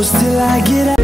close till I get out.